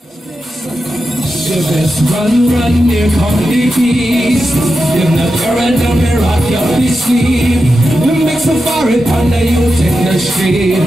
The best run, run, here come the beast. Them not carry down me rock your be sleep. Them make safari panda you in the street.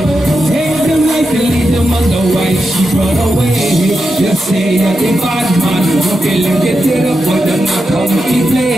Take them like and lead them on the white sheep run away. You say you're the bad man, okay, let get it up, but them not play.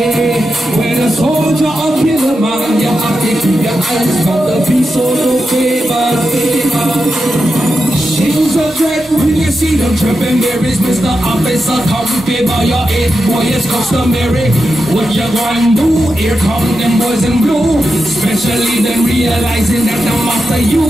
Them tripping. Is Mr. Officer, come pay by your head, boy, it's customary. What you gonna do? Here come them boys in blue. Especially them realizing that I'm after you.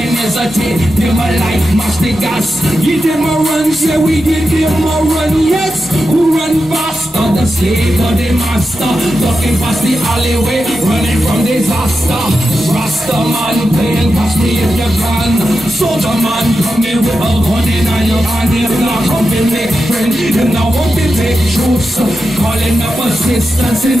Now can hesitate, them a like mash the gas. Give them a run, say we give them a run, yes. Who run faster? The slave or the master. Ducking past the alleyway, running from disaster. Rasta man, playing catch me if you can. Soldier man, come with a gun in your hand. If not, come to make friend. Them now want to take troops. Calling up assistance in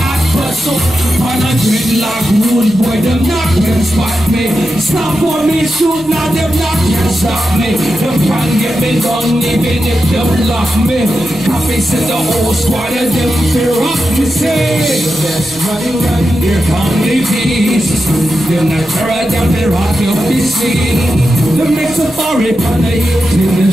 that pursuit. On a dreadlock rude boy, them not can spot me. Stop for me, shoot, now them not can stop me. Them can't get me done even if they block me. Copy said the whole squad of them fear up me say. That's right, right. Here come the beasts. Them not terror down the rock you'll be seen. Them make safari on the youth in the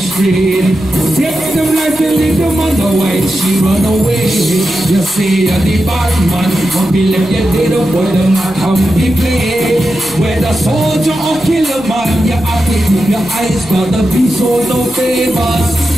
street. Them leave them on the white she run away. You see a man, come be left you dead up boy not come be play. Whether soldier or killer man, you have to keep your eyes the beast so no favors.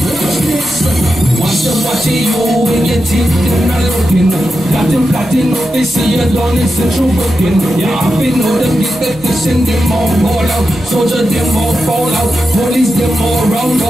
Watch them watching you when you think they're not looking. Got them plotting they see you done in central booking. You have to know them get the and them all fall out. Soldier them all fall out. Police them all round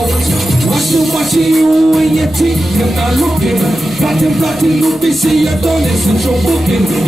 think they're not looking. Got them plotting up, they see you done in central booking. To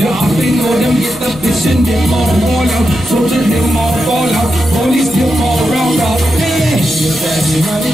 know them get the fish and them all fall out. Soldier them all fall out. Police them all round out. Hey, you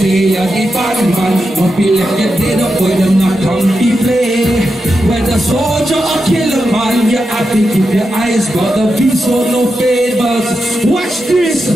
You see a the bad man, but be left get dead up with them not come be play. Whether soldier or killer man, you have to keep your eyes got the peace or no favors. Watch this.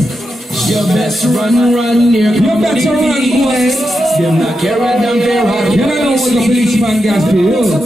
You best run, run near You better run, boys. Them not carry them very hard. You know what the policeman got to you. The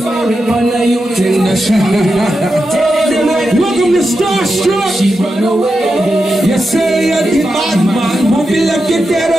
the Welcome to Starstruck. She run away. You say you're the bad man. Won't be left get dead